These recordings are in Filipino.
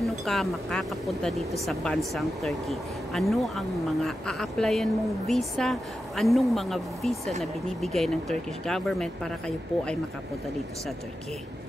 paano ka makakapunta dito sa bansang Turkey. Ano ang mga a-applyan mong visa, anong mga visa na binibigay ng Turkish government para kayo po ay makapunta dito sa Turkey.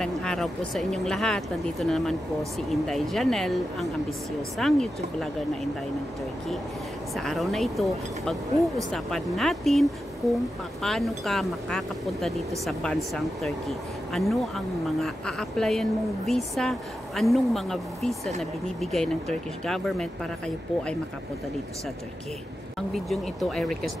Magandang araw po sa inyong lahat. Nandito na naman po si Inday Janel, ang ambisyosang YouTube vlogger na Inday ng Turkey. Sa araw na ito, pag-uusapan natin kung paano ka makakapunta dito sa bansang Turkey. Ano ang mga a-applyan mong visa, anong mga visa na binibigay ng Turkish government para kayo po ay makapunta dito sa Turkey. Ang video ito ay request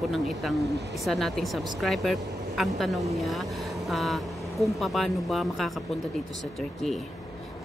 po ng itang isa nating subscriber. Ang tanong niya, uh, kung paano ba makakapunta dito sa Turkey.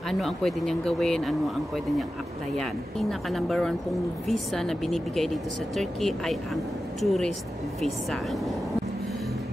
Ano ang pwede niyang gawin, ano ang pwede niyang applyan. Pinaka number one pong visa na binibigay dito sa Turkey ay ang tourist visa.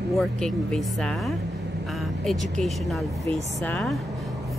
Working visa, uh, educational visa,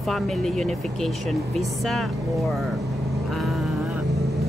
family unification visa, or uh,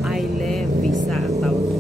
ILE visa ang tawag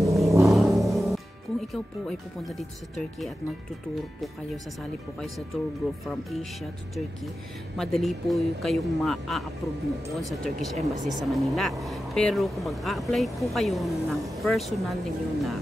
ikaw po ay pupunta dito sa Turkey at magtutour po kayo, sasali po kayo sa tour group from Asia to Turkey, madali po kayong ma-approve noon sa Turkish Embassy sa Manila. Pero kung mag-a-apply po kayo ng personal ninyo na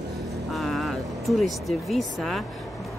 uh, tourist visa,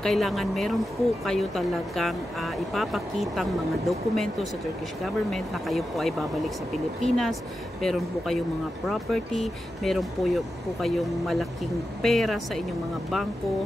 kailangan meron po kayo talagang uh, ipapakitang mga dokumento sa Turkish government na kayo po ay babalik sa Pilipinas, meron po kayong mga property, meron po, po kayong malaking pera sa inyong mga bangko,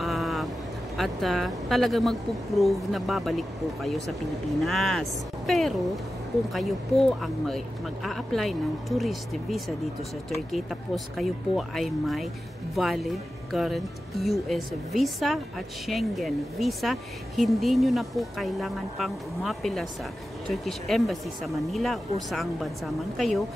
uh, at uh, talagang magpo-prove na babalik po kayo sa Pilipinas. Pero kung kayo po ang mag-a-apply ng tourist visa dito sa Turkey tapos kayo po ay may valid current US visa at Schengen visa, hindi nyo na po kailangan pang umapila sa Turkish Embassy sa Manila o saang bansa man kayo.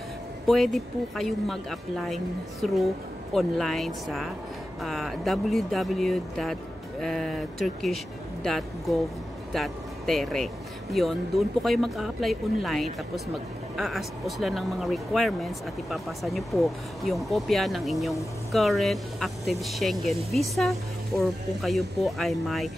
Pwede po kayong mag-apply through online sa uh, www.turkish.gov.tere. Yon, doon po kayo mag-apply online tapos mag aas po sila ng mga requirements at ipapasa nyo po yung kopya ng inyong current active Schengen visa or kung kayo po ay may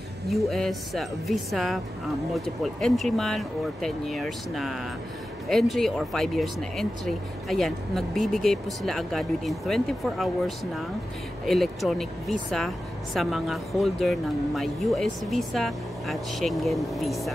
US uh, visa, uh, multiple entry man or 10 years na entry or 5 years na entry, ayan, nagbibigay po sila agad within 24 hours ng electronic visa sa mga holder ng may US visa at Schengen visa.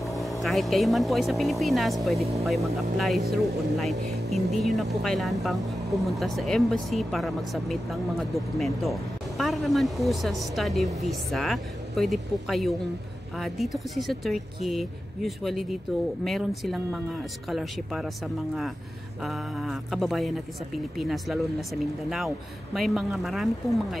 Kahit kayo man po ay sa Pilipinas, pwede po kayo mag-apply through online. Hindi nyo na po kailangan pang pumunta sa embassy para mag-submit ng mga dokumento. Para naman po sa study visa, pwede po kayong uh, dito kasi sa Turkey, usually dito meron silang mga scholarship para sa mga uh, kababayan natin sa Pilipinas lalo na sa Mindanao. May mga marami pong mga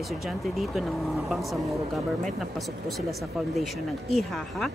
estudyante dito ng mga Bangsamoro government na pasok po sila sa foundation ng IHAHA.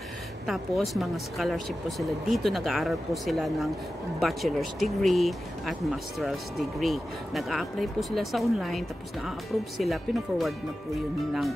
Tapos mga scholarship po sila dito, nag-aaral po sila ng bachelor's degree at master's degree. Nag-a-apply po sila sa online tapos na-approve sila, pino-forward na po yun ng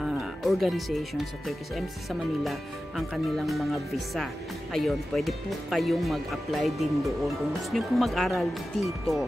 uh, organization sa Turkish Embassy sa Manila ang kanilang mga visa. Ayun, pwede po kayong mag-apply din doon. Kung gusto nyo pong mag-aral mag dito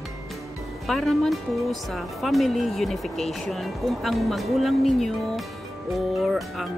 para man po sa family unification kung ang magulang ninyo or ang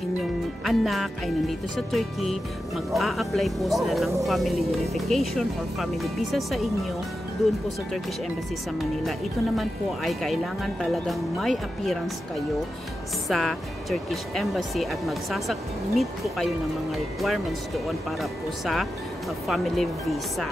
inyong anak ay nandito sa Turkey, mag-a-apply po sila ng family unification or family visa sa inyo doon po sa Turkish Embassy sa Manila. Ito naman po ay kailangan talagang may appearance kayo sa Turkish Embassy at magsasubmit po kayo ng mga requirements doon para po sa uh, family visa.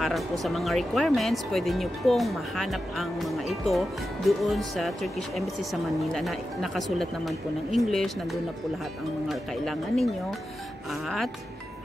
Para po sa mga requirements, pwede nyo pong mahanap ang mga ito doon sa Turkish Embassy sa Manila. Na nakasulat naman po ng English, nandun na po lahat ang mga kailangan ninyo. At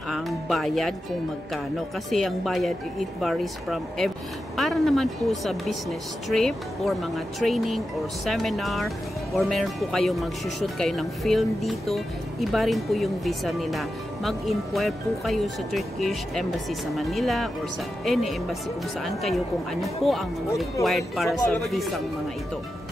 ang bayad kung magkano kasi ang bayad it varies from every para naman po sa business trip or mga training or seminar or meron po kayong magsushoot kayo ng film dito, iba rin po yung visa nila. Mag-inquire po kayo sa Turkish Embassy sa Manila or sa any embassy kung saan kayo kung ano po ang required para sa visa mga ito.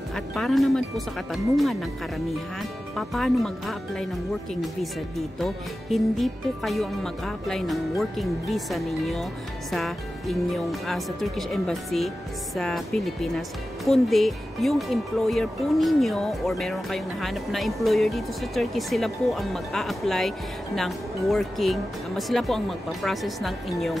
At para naman po sa katanungan ng karamihan, paano mag-a-apply ng working visa dito? Hindi po kayo ang mag-a-apply ng working visa ninyo sa inyong uh, sa Turkish Embassy sa Pilipinas, kundi yung employer po ninyo or meron kayong nahanap na employer dito sa Turkey, sila po ang mag-a-apply ng working, uh, sila po ang magpa-process ng inyong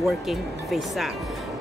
working visa.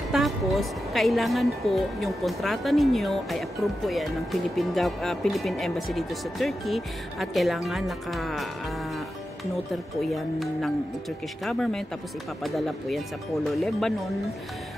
Tapos, kailangan po yung kontrata ninyo ay approve po yan ng Philippine, uh, Philippine Embassy dito sa Turkey at kailangan naka uh, noter po yan ng Turkish government. Tapos ipapadala po yan sa Polo Lebanon.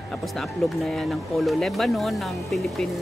Tapos na-upload na yan ng Polo Lebanon ng Philippine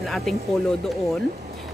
na ating Polo doon.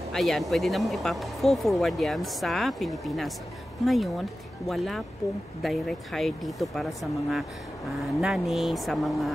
Ayan pwede namang ipa-forward yan sa Pilipinas ngayon, wala pong direct hire dito para sa mga uh, nani, sa mga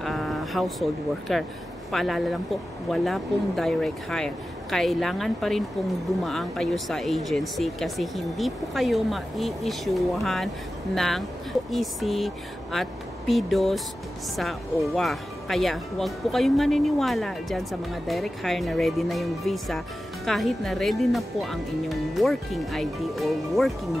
uh, household worker. Paalala lang po, wala pong direct hire. Kailangan pa rin pong dumaan kayo sa agency kasi hindi po kayo mai-issuehan ng OEC at PIDOS sa OWA. Kaya huwag po kayong maniniwala dyan sa mga direct hire na ready na yung visa kahit na ready na po ang inyong working ID or working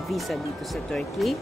visa dito sa Turkey.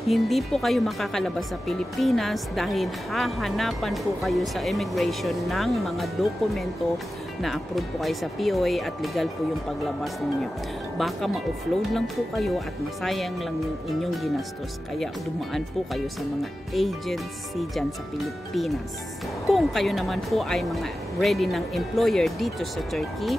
Hindi po kayo makakalabas sa Pilipinas dahil hahanapan po kayo sa immigration ng mga dokumento na approve po kayo sa POA at legal po yung paglabas ninyo. Baka ma-offload lang po kayo at masayang lang yung inyong ginastos. Kaya dumaan po kayo sa mga agency dyan sa Pilipinas. Kung kayo naman po ay mga ready ng employer dito sa Turkey,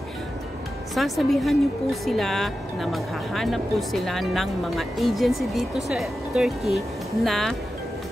sasabihan niyo po sila na maghahanap po sila ng mga agency dito sa Turkey na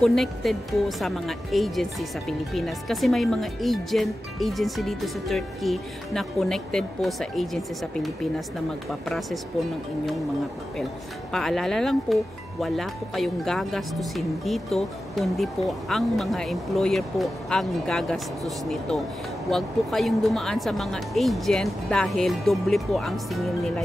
connected po sa mga agency sa Pilipinas kasi may mga agent agency dito sa Turkey na connected po sa agency sa Pilipinas na magpa-process po ng inyong mga papel. Paalala lang po, wala po kayong gagastusin dito kundi po ang mga employer po ang gagastos nito. Huwag po kayong dumaan sa mga agent dahil doble po ang singil nila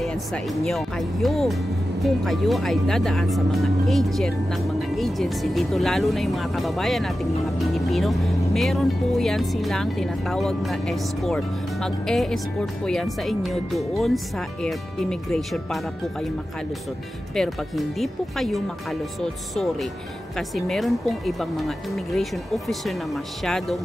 yan sa inyo. Kayo kung kayo ay dadaan sa mga agent ng mga agency dito lalo na yung mga kababayan nating mga Pilipino meron po yan silang tinatawag na escort. Mag-e-escort po yan sa inyo doon sa air immigration para po kayo makalusot. Pero pag hindi po kayo makalusot sorry kasi meron pong ibang mga immigration officer na masyadong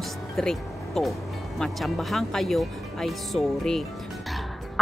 stricto. Matsambahan kayo ay sorry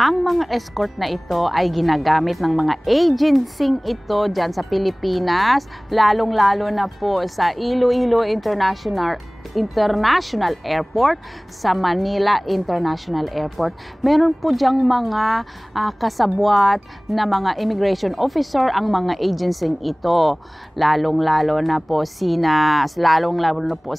ang mga escort na ito ay ginagamit ng mga agency ito dyan sa Pilipinas, lalong-lalo na po sa Iloilo International International Airport sa Manila International Airport. Meron po diyang mga uh, kasabwat na mga immigration officer ang mga agency ito. Lalong-lalo na po sina, lalong-lalo na po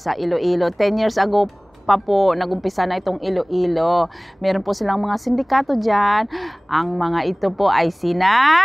sa Iloilo. 10 years ago pa po nagumpisa na itong Iloilo. Meron po silang mga sindikato dyan. Ang mga ito po ay sina...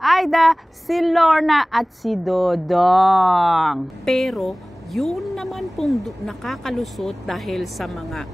Aida, si Lorna at si Dodong. Pero yun naman pong nakakalusot dahil sa mga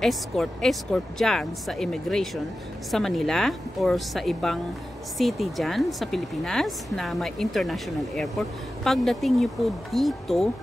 escort, escort dyan sa immigration sa Manila or sa ibang city dyan sa Pilipinas na may international airport. Pagdating nyo po dito,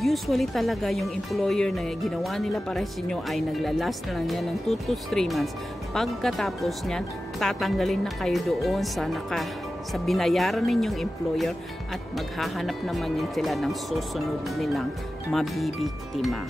usually talaga yung employer na ginawa nila para sa inyo ay naglalast na lang yan ng 2 to 3 months. Pagkatapos niyan, tatanggalin na kayo doon sa naka sa binayaran ninyong employer at maghahanap naman yan sila ng susunod nilang mabibiktima.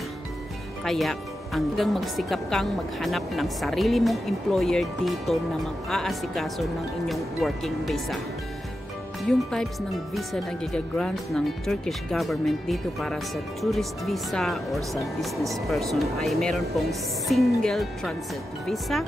Kaya hanggang magsikap kang maghanap ng sarili mong employer dito na mag-aasikaso ng inyong working visa yung types ng visa na gigagrant ng Turkish government dito para sa tourist visa or sa business person ay meron pong single transit visa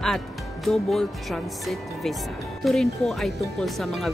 at double transit visa. Ito rin po ay tungkol sa mga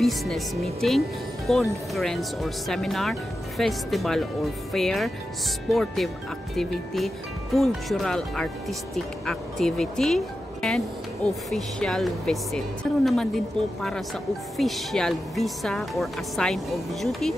business meeting, conference or seminar, festival or fair, sportive activity, cultural artistic activity, and official visit. Meron naman din po para sa official visa or assign of duty,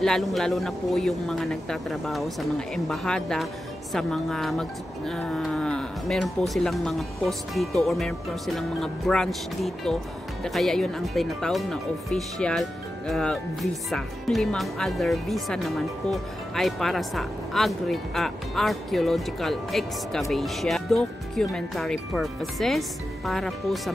lalong-lalo na po yung mga nagtatrabaho sa mga embahada, sa mga mag, uh, meron po silang mga post dito or meron po silang mga branch dito. Kaya yun ang tinatawag na official uh, visa. Limang other visa naman po ay para sa agri uh, archaeological excavation, documentary purposes, para po sa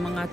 mga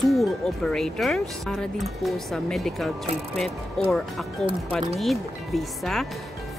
tour operators, para din po sa medical treatment or accompanied visa,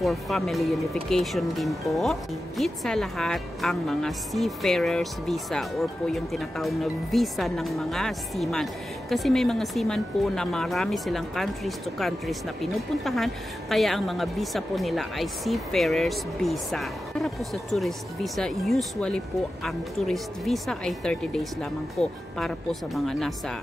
for family unification din po. Higit sa lahat ang mga seafarers visa or po yung tinatawag na visa ng mga seaman. Kasi may mga seaman po na marami silang countries to countries na pinupuntahan kaya ang mga visa po nila ay seafarers visa. Para po sa tourist visa, usually po ang tourist visa ay 30 days lamang po para po sa mga nasa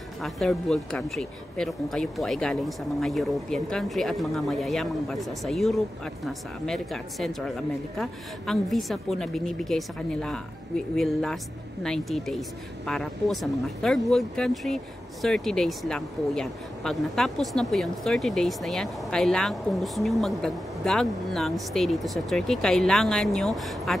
uh, third world country. Pero kung kayo po ay galing sa mga European country at mga mayayamang bansa sa Europe at nasa America at Central America, ang visa po na binibigay sa kanila will last 90 days. Para po sa mga third world country, 30 days lang po yan. Pag natapos na po yung 30 days na yan, kailangan kung gusto nyo magdagdag ng stay dito sa Turkey, kailangan nyo at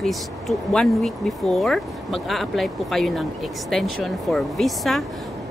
least two, one week before, mag-a-apply po kayo ng extension for visa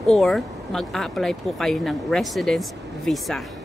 or mag-a-apply po kayo ng residence visa.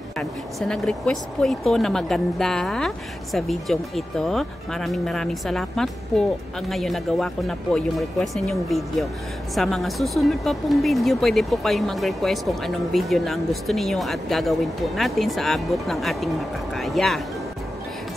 Sa nag-request po ito na maganda sa videong ito, maraming maraming salamat po. Ngayon nagawa ko na po yung request ninyong video. Sa mga susunod pa pong video, pwede po kayong mag-request kung anong video na ang gusto niyo at gagawin po natin sa abot ng ating makakaya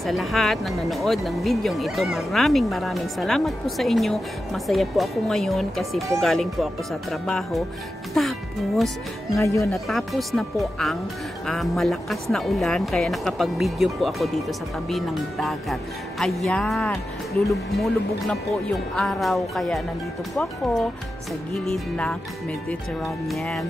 sa lahat ng nanood ng videong ito. Maraming maraming salamat po sa inyo. Masaya po ako ngayon kasi po galing po ako sa trabaho. Tapos, ngayon natapos na po ang uh, malakas na ulan kaya nakapag-video po ako dito sa tabi ng dagat. Ayan, lumulubog na po yung araw kaya nandito po ako sa gilid ng Mediterranean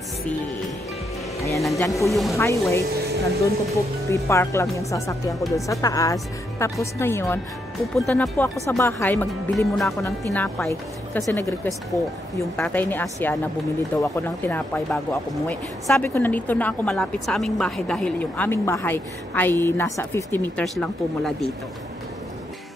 Sea. Ayan, nandyan po yung highway. Nandun ko po, park lang yung sasakyan ko doon sa taas. Tapos ngayon, pupunta na po ako sa bahay. Magbili muna ako ng tinapay. Kasi nag-request po yung tatay ni Asya na bumili daw ako ng tinapay bago ako muwi. Sabi ko, nandito na ako malapit sa aming bahay dahil yung aming bahay ay nasa 50 meters lang po mula dito.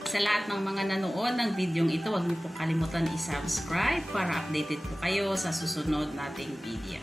Sa lahat ng mga nanood ng videong ito, huwag niyo po kalimutan i-subscribe para updated po kayo sa susunod nating video.